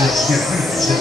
os guerreiros da